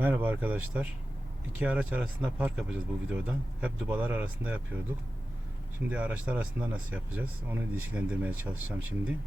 Merhaba arkadaşlar. İki araç arasında park yapacağız bu videoda. Hep dubalar arasında yapıyorduk. Şimdi araçlar arasında nasıl yapacağız? Onu ilişkilendirmeye çalışacağım şimdi.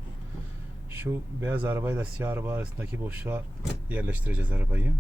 Şu beyaz arabayla siyah araba arasındaki boşluğa yerleştireceğiz arabayı.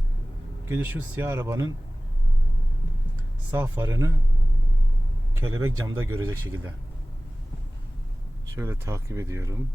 Önce şu siyah arabanın sağ farını kelebek camda görecek şekilde. Şöyle takip ediyorum.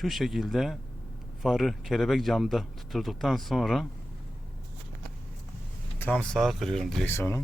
Şu şekilde farı kelebek camda tutturduktan sonra tam sağa kırıyorum direksiyonu.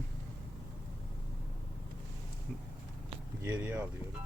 Geriye alıyorum.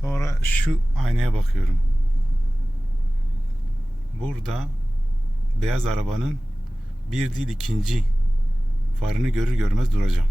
Sonra şu aynaya bakıyorum. Burada beyaz arabanın bir değil ikinci farını görür görmez duracağım.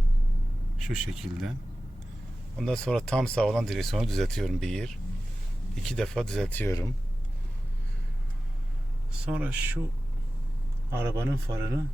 Şu şekilde. Ondan sonra tam sağ olan direksiyonu düzeltiyorum bir. İki defa düzeltiyorum. Sonra şu arabanın farını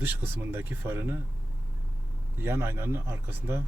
dış kısmındaki farını yan aynanın arkasında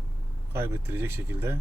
kaybettirecek şekilde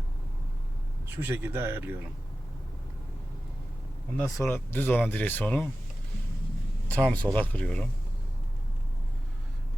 şu şekilde ayarlıyorum. Ondan sonra düz olan direksiyonu tam sola kırıyorum.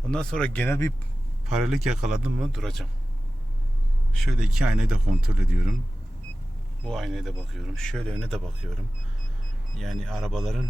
Ondan sonra genel bir paralellik yakaladım mı duracağım. Şöyle iki aynayı da kontrol ediyorum. Bu aynaya da bakıyorum. Şöyle öne de bakıyorum. Yani arabaların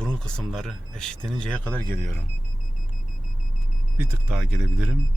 burun kısımları eşitleninceye kadar geliyorum. Bir tık daha gelebilirim.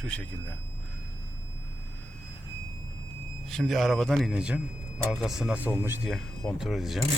Şu şekilde. Şimdi arabadan ineceğim. Arkası nasıl olmuş diye kontrol edeceğim.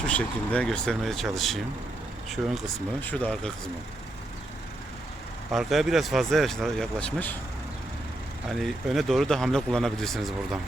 Şu şekilde göstermeye çalışayım. Şu ön kısmı, şu da arka kısmı. Arkaya biraz fazla yaklaşmış. Hani öne doğru da hamle kullanabilirsiniz buradan.